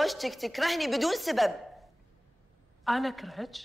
زوجتك تكرهني بدون سبب. أنا كرهك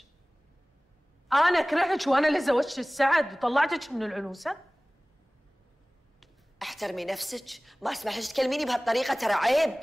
أنا كرهك وأنا اللي زوجت السعد وطلعتك من العنوسة. احترمي نفسك. ما اسمح لك تكلميني بهالطريقة ترى عيب.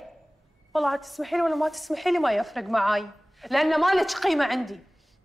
والله عاد تسمحي لي ولا ما تسمحي لي ما يفرق معاي لأن ما لك قيمة عندي.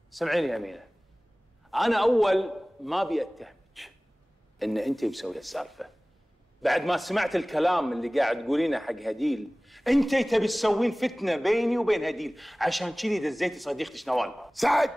سمعيني يا أمينة. أنا أول ما ابي اتهمك إن انت مسوية السالفة. بعد ما سمعت الكلام اللي قاعد تقولينه حق هديل انت تبي تسوين فتنة بيني وبين هديل. عشان كذي دزيتي صديقتك نوال. سعد!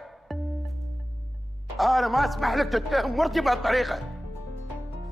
أنا ما أسمح لك تتهم مرتي بهالطريقه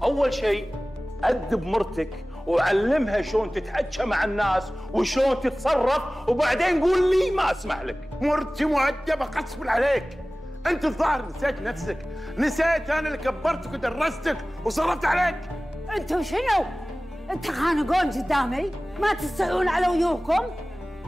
أول شيء أدب مرتك وعلمها شلون تتحكى مع الناس وشلون تتصرف وبعدين قول لي ما أسمح لك. مرتي مؤدبة قسم عليك. أنت الظاهر نسيت نفسك. نسيت أنا اللي كبرتك ودرستك وصرفت عليك. أنتوا شنو؟ تخانقون قدامي؟ ما تستحون على وجوهكم؟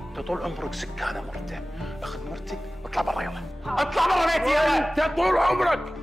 انت طول عمرك سكانة مرته اخذ مرتك واطلع برا يلا. اطلع برا بيتي يلا. انت طول عمرك.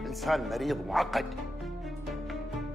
انسان مريض معقد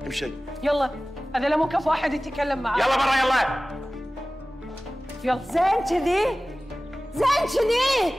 امشي. يلا. هذا لا مو كف واحد يتكلم معاه يلا برا يلا. يلا. زين كذي؟ زين كذي؟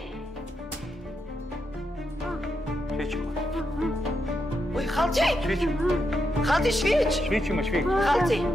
وي خالتي خالتي إيش فيك؟ إيش فيك ما فيك؟ خالتي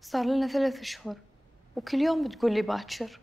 صار لنا ثلاث شهور وكل يوم بتقول لي باكر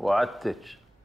وعدتك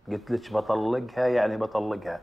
قلت لك بطلقها يعني بطلقها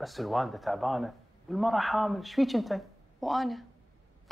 بس الوالده تعبانه والمرة حامل إيش فيك انت؟ وأنا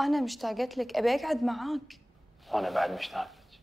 أنا مشتاقت لك ابي اقعد معاك وأنا بعد مشتاق لك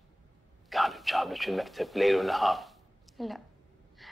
قالوا جاب لك المكتب ليل ونهار لا.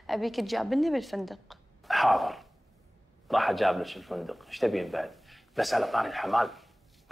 أبيك تجابلني بالفندق. حاضر. راح اجاب لك الفندق. إيش تبين بعد؟ بس على طاري الحمال.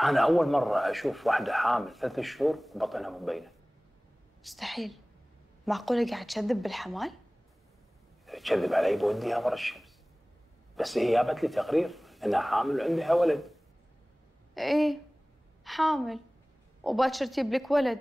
أنا أول مرة أشوف واحدة حامل ثلاث شهور وبطنها مبينة. مستحيل. معقولة قاعد تكذب بالحمال؟ تكذب علي بوديها ورا الشمس. بس هي جابت لي تقرير إنها حامل وعندها ولد. إيه حامل. وباكر تجيب لك ولد.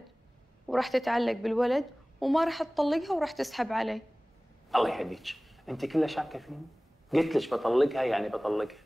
وراح تتعلق بالولد وما راح تطلقها وراح تسحب علي الله يهديك. أنت كلها شاكة فيني؟ قلت لك بطلقها يعني بطلقها.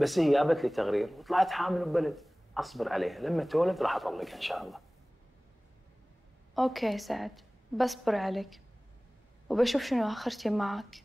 بس هي جابت لي تقرير وطلعت حامل ببلد أصبر عليها. لما تولد راح أطلقها إن شاء الله. أوكي سعد. بصبر عليك. وبشوف شنو اخرتي معك.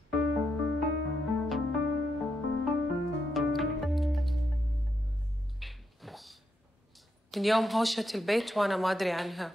من يوم هوشة البيت وأنا ما أدري عنها.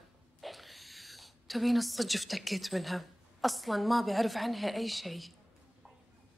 تبين الصدق افتكيت منها. أصلا ما بيعرف عنها أي شيء.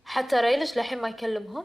حتى ريلش للحين ما يكلمهم؟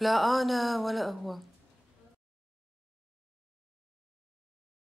لا أنا ولا هو.